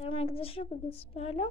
Selam arkadaşlar bugün sizlerle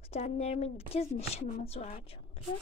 kuzenlerime gideceğiz. Nişanımız var çünkü.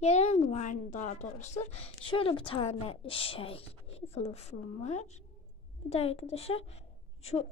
Yarın var daha doğrusu. Şöyle bir tane şey kılıfım var. Bir de arkadaşlar şu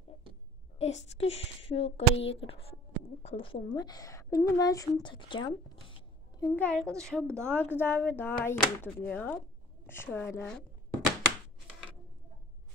eski şu gri kılıfım var. Şimdi ben şunu takacağım. Çünkü arkadaşlar bu daha güzel ve daha iyi duruyor. Şöyle.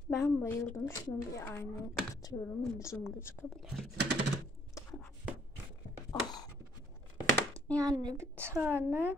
Ben bayıldım. Şunu bir aynaya kapatıyorum. Yüzüm gözükebilir. Oh. Yani bir tane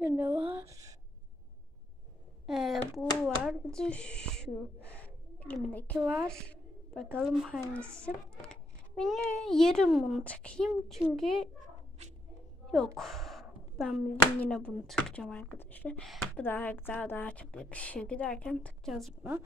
ne var? Ee, bu var. Bir de şu elimdeki var. Bakalım hangisi. Ben yarın bunu takayım çünkü yok. Ben yine bunu takacağım arkadaşlar. Bu daha güzel, daha çok yakışıyor. Giderken takacağız bunu.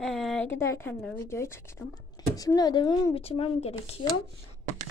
Ee, giderken de videoyu çekeceğim. Şimdi ödevimi bitirmem gerekiyor.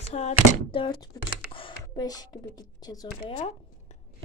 Saat dört buçuk beş gibi gideceğiz oraya.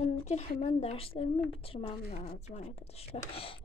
Onun için hemen derslerimi bitirmem lazım arkadaşlar.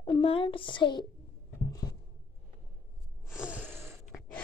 Ömer say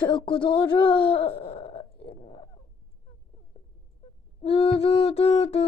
du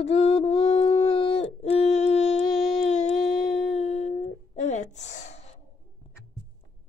du Evet.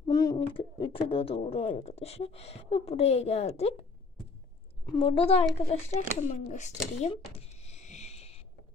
Bunun üçü de doğru arkadaşlar. Ve buraya geldik. Burada da arkadaşlar hemen göstereyim.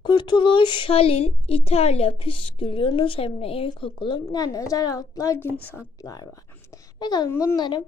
Kurtuluş Halil, İtalya, Püskül, Yunus Emre İlkokulu, yani özel altlar, cins altlar var. Bakalım bunları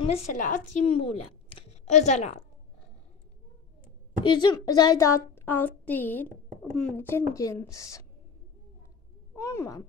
mesela atayım böyle. Özel alt. Üzüm özel de alt, alt değil. Onun için cins. Orman.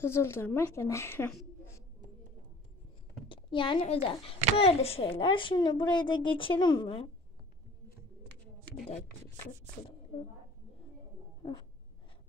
Kızıldırmak denerim. Yani özel. Böyle şeyler. Şimdi buraya da geçelim mi? Bir dakika.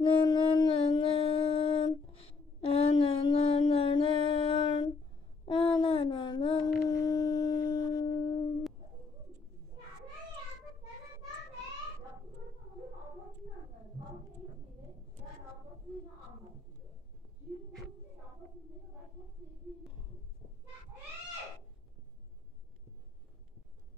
Nı nı nı 나나나나.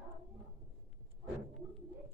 Nı nı.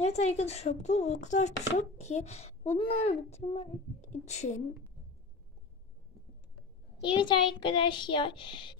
Evet arkadaşlar bu o kadar çok ki bunları bitirmek için Evet arkadaşlar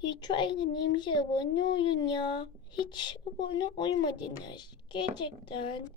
lütfen kanalımıza abone olun ya. Hiç abone olmadınız. Gerçekten.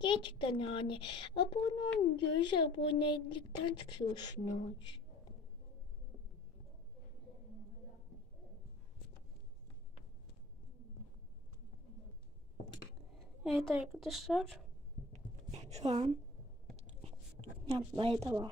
Gerçekten yani. Abone olunca abonelikten çıkıyorsunuz. Evet arkadaşlar. Şu an Yapmaya devam.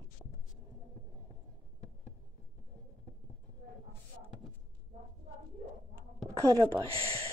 Karabaş.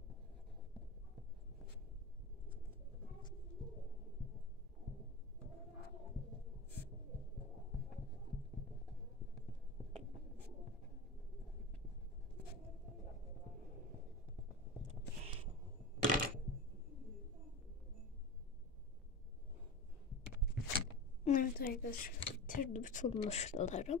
Evet arkadaşlar bitirdim sonuçlarım.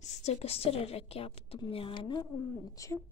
Size göstererek yaptım yani onun için.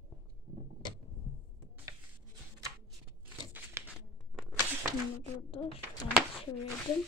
Bunu burada ben çevirdim.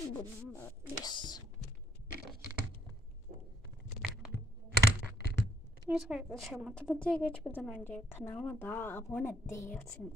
Bununla biz. Evet arkadaşlar matematiğe geçmeden önce kanalıma daha abone değilsiniz.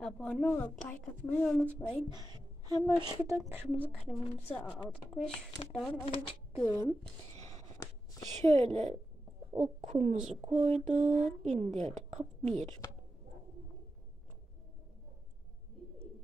Abone olup like atmayı unutmayın. Hemen şuradan kırmızı kalemimizi aldık ve şuradan azıcık görün. Şöyle okumuzu koyduk, indirdik. Hop bir.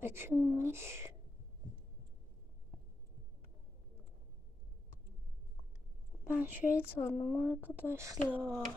Açılmış. Ben şey sandım arkadaşlar.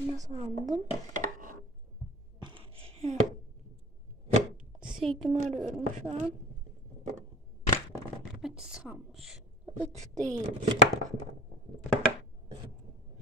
Ne sandım? Şey. Silgimi arıyorum şu an. Sanmış. Aç değil.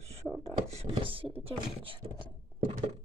Şuradan şimdi sileceğim açıldı.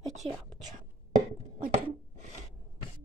Açı yapacağım. Açın.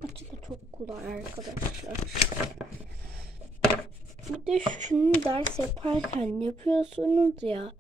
Açı da çok kolay arkadaşlar. Bir de şunu ders yaparken yapıyorsunuz ya.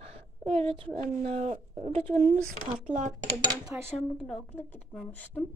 Öğretmenler, öğretmenimiz patlattı. Ben perşembe günü okula gitmemiştim.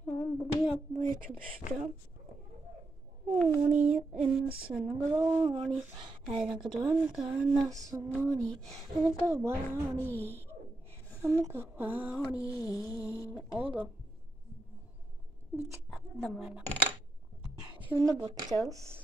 Şu an bunu yapmaya çalışacağım. Oni nasuni and kawani and kawani oğlum hiç atlamadım. Şimdi bakacağız.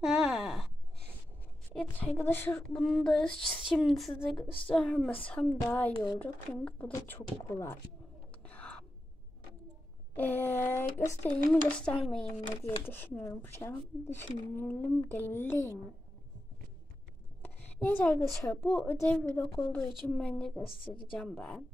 Ha. Evet arkadaşlar bunu da şimdi size göstermesem daha iyi olacak çünkü bu da çok kolay. Ee, göstereyim mi göstermeyeyim mi diye düşünüyorum şu an. Düşünelim gelelim. Evet arkadaşlar bu ödev vlog olduğu için ben de göstereceğim ben.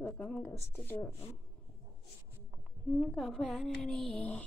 Bakın gösteriyorum. Kafayı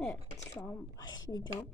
Evet şu an başlayacağım.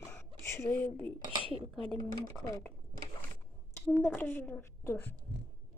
Şuraya bir şey kalemimi koydum. Dur dur dur dur.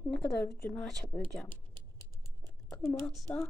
Ne kadar ucunu açabileceğim. Kırmazsa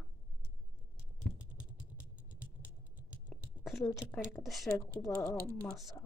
kırılacak arkadaşlar kullanmazsam.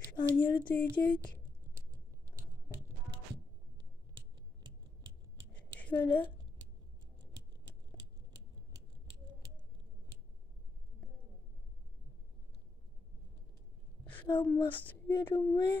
Şu an yere değecek. Şöyle. Şu an bastırıyorum ve.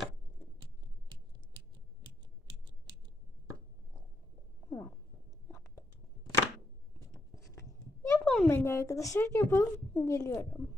Yapalım bence arkadaşlar. Yapalım. Geliyorum.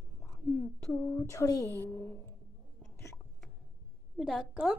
Tu çori. Bir dakika.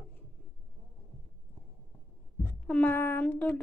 Tamam dur.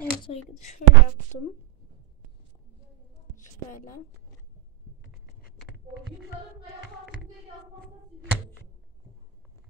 Evet arkadaşlar yaptım. Şöyle. O yılların ayakkabı güzel yazmazsa siliyor.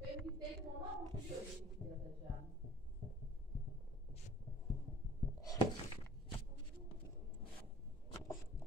Ben bir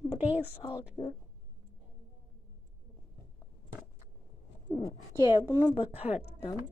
Buraya sallıyorum. Ya bunu bakardım.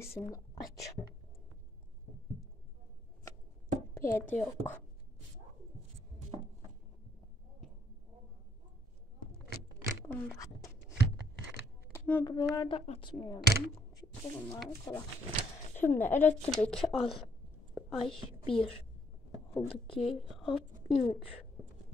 hangisini aç? P'de yok. Bunu da attım. Bunu buralarda atmıyorum. Çünkü bunlar kolay. Şimdi elektrik al. Ay 1. Oldu ki hop 3.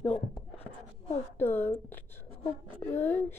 Yok. Hop 4. Hop 5.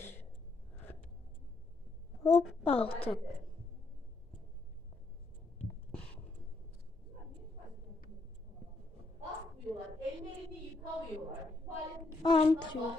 Hop 6. basmıyor.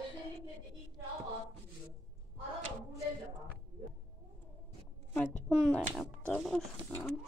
Evet bunu da yaptım. Şu an.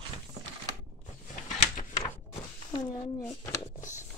Aynen yapıyoruz.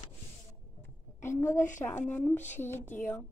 Arkadaşlar anneannem şeyi diyor.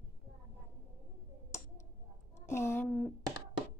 Em,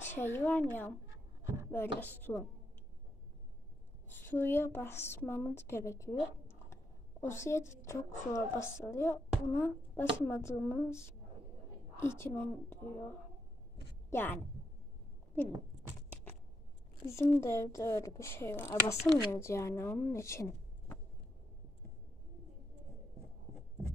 şey var ya böyle su. Suya basmamız gerekiyor. O suya da çok zor basılıyor. Ona basmadığımız için onu diyor. Yani bilmiyorum. Bizim de evde öyle bir şey var. Basamıyoruz yani onun için.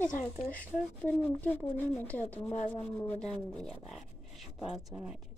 Evet arkadaşlar benimki buradan atıyordum. Bazen buradan diyorlar. Bazen öyle diyorlar.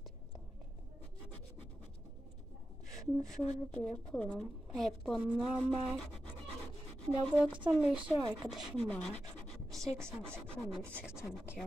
Şunu şöyle bir yapalım. Hep bu normal. Roblox'tan bir sürü arkadaşım var. 80, 81, 82.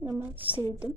Hemen sildim.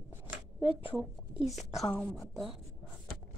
Ve çok iz kalmadı.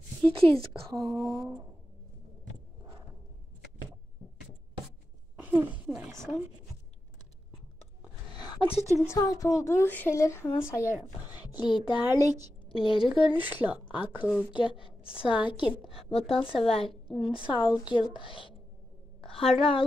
Hiç iz kal. Neyse. Atatürk'ün sahip olduğu şeyler hemen sayarım. Liderlik, ileri görüşlü, akılcı, sakin, vatansever, insancıl, karar,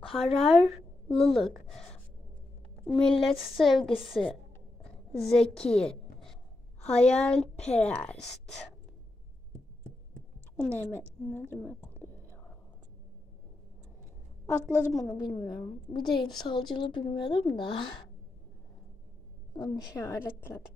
kararlılık, millet sevgisi, zeki, hayalperest. O ne, ne demek? Atladım onu bilmiyorum. Bir de insancılığı bilmiyordum da. Onu işaretledim.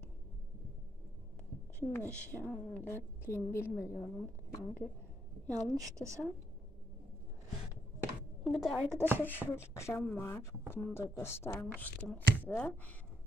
Şimdi işaretleyeyim bilmiyorum. Çünkü yanlış desem. Bir de arkadaşlar şöyle krem var. Bunu da göstermiştim size.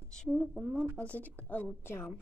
Şimdi bundan azıcık alacağım.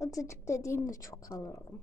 Azıcık dediğimde çok alıyorum.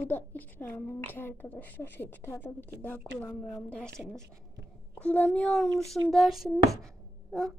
Bu da ikramımki arkadaşlar. Şey tabii ki daha kullanmıyorum derseniz. Kullanıyor musun derseniz. ah,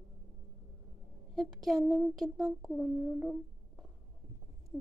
hep kendiminkinden kullanıyorum.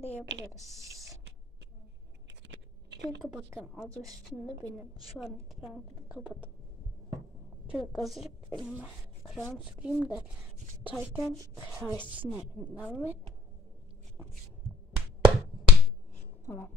Diyebiliriz. Çünkü bakın adı üstünde benim. Şu an ekranı kapadım. Çünkü azıcık elime krem süreyim de tutarken kaysın elimden ve Tamam.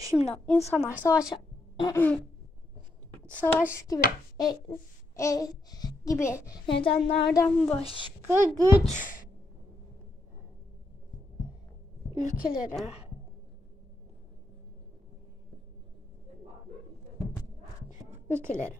Şimdi insanlar savaş savaş gibi e, e, gibi. Nedenlerden başka güç ülkelere. Ülkelere.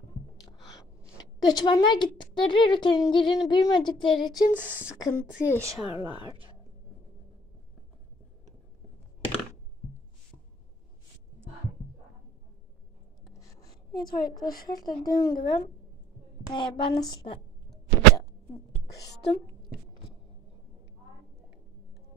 Göçmenler gittikleri ülkenin dilini bilmedikleri için sıkıntı yaşarlar. Evet arkadaşlar dediğim gibi e, ben nasıl küstüm.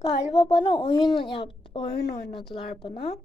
Galiba bana oyun yap oyun oynadılar bana.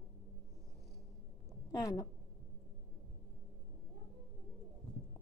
Yani.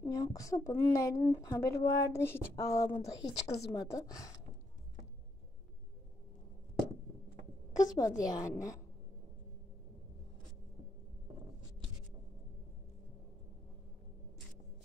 Yoksa bunun elinin haberi vardı. Hiç ağlamadı. Hiç kızmadı. Kızmadı yani.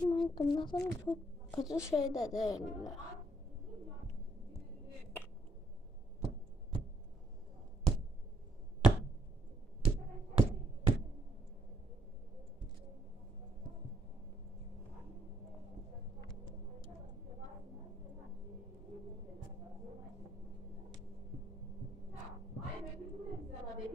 Benim hakkımda sana çok kötü şey de maviyi.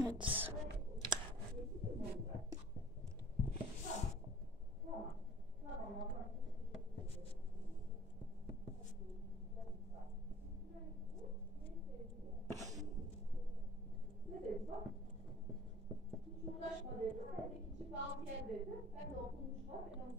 Evet.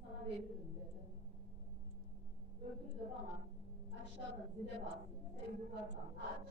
Sana veririm dedi. Öbürü de aşağıdan zile bastı. Sen yukarıdan aç.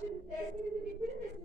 Şimdi dersinizi bitirin de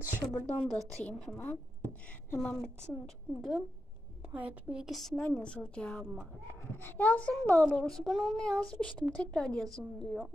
Arkadaşlar buradan da atayım hemen. Hemen bitsin çünkü hayat bilgisinden yazılacağım var. Yazdım daha doğrusu ben onu yazmıştım tekrar yazın diyor.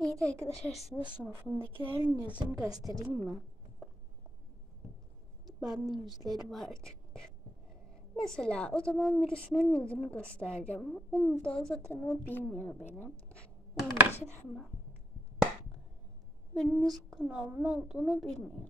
İyi de arkadaşlar size sınıfındakilerin yazını göstereyim mi? Bende yüzleri var çünkü. Mesela o zaman birisinin yüzünü göstereceğim. Onu da zaten o bilmiyor benim. Onun için hemen benim yüz kanalımın olduğunu bilmiyor.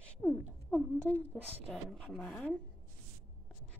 Şimdi onu da gösterelim hemen.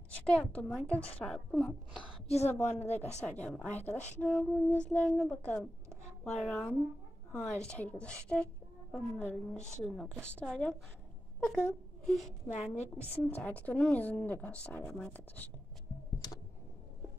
Şaka yaptım arkadaşlar. Bunu yüz abonede göstereceğim. Arkadaşlarımın yüzlerine bakın. Varan hariç arkadaşlar. Onların yüzünü göstereceğim. Bakın. Beğenecek misiniz? Artık benim yüzünü de göstereceğim arkadaşlar.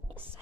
Neyse.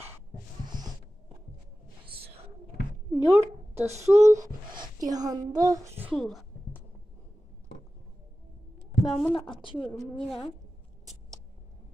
Yurtta sul, cihanda sul. Ben bunu atıyorum yine.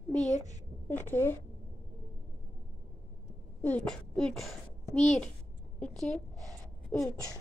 Bir, iki, üç, üç, bir, iki, üç.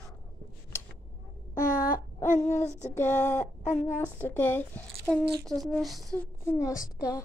Anastıga, anastıga, anastıga, anastıga.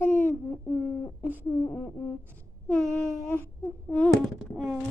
Evet. Aa, özür dilerim. Hmm, Orada ben şu an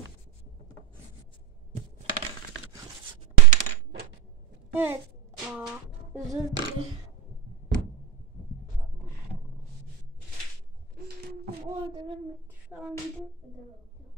gidip ödev alacağım.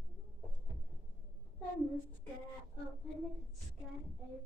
Anıska, o anıska,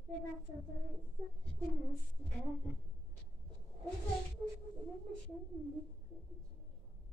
ben satarısı, anıska. Evet, benim de şeyim bitti.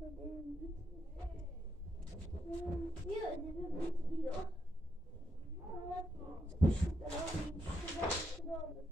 Ödevim bitmiyor. Hmm, Bir ödevim bitmiyor. Şuradan alayım, şuradan şunu alırım.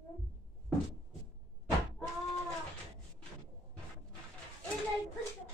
Aa! Evet arkadaşlar,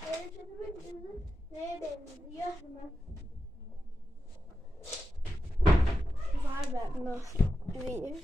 yüzü neye benziyor. Var bende benim.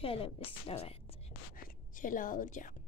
Şöyle bir evet. Şöyle alacağım.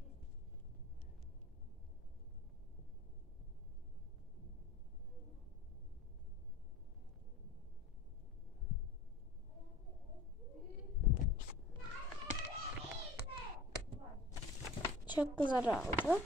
Çok güzel oldu.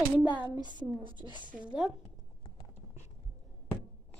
Beni beğenmişsinizdir siz de.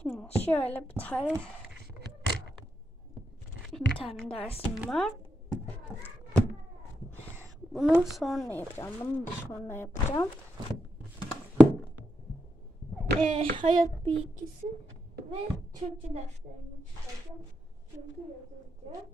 Şimdi şöyle bir tane bir tane dersim var. Bunu sonra yapacağım. Bunu da sonra yapacağım. Ee, hayat bilgisi ve Türkçe derslerini çıkaracağım. Çünkü yazılacak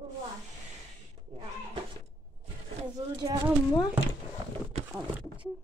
var. Yani yazılacağım için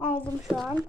aldım şu an.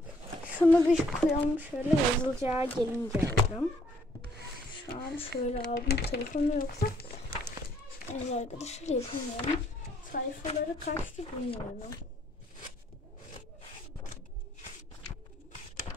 Şunu bir koyalım şöyle yazılacağı gelince alırım. Şu an şöyle aldım telefonu yoksa Evet arkadaşlar yapamıyorum. Sayfaları kaçtı bilmiyorum.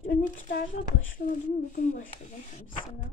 Dün hiç derse başlamadım. Bugün başladım hepsine.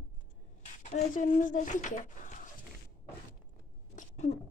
Öğretmenimiz dedi ki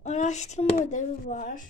araştırma ödevi var.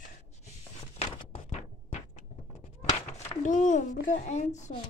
Durun, bura en son.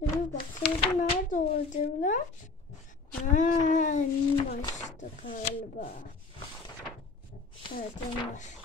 Ödevi baksaydı nerede o ödevler? En başta galiba. Evet en başta.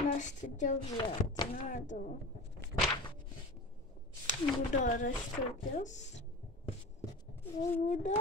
Araştıracağız zaten. Nerede o? Burada araştıracağız. Ve burada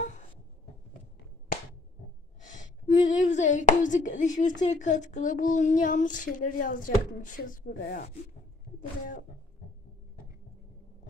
Bilim zevkimizin gelişmesine katkıda bulunacağımız şeyler yazacakmışız buraya. Buraya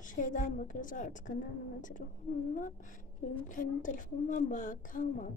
şeyden bakarız artık anneannemin telefonundan. Benim kendi telefonumdan bakamam.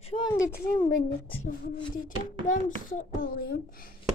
Şu an getireyim ben de telefonu diyeceğim. Ben bir su alayım.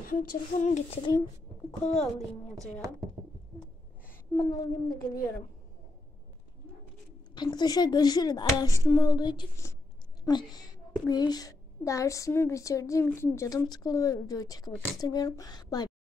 Hem telefonu getireyim. Kola alayım ya da ya. Hemen alayım da geliyorum. Arkadaşlar görüşürüz. Araştırma olduğu için bir dersimi bitirdiğim için canım sıkıldı ve video çekmek istemiyorum. Bye.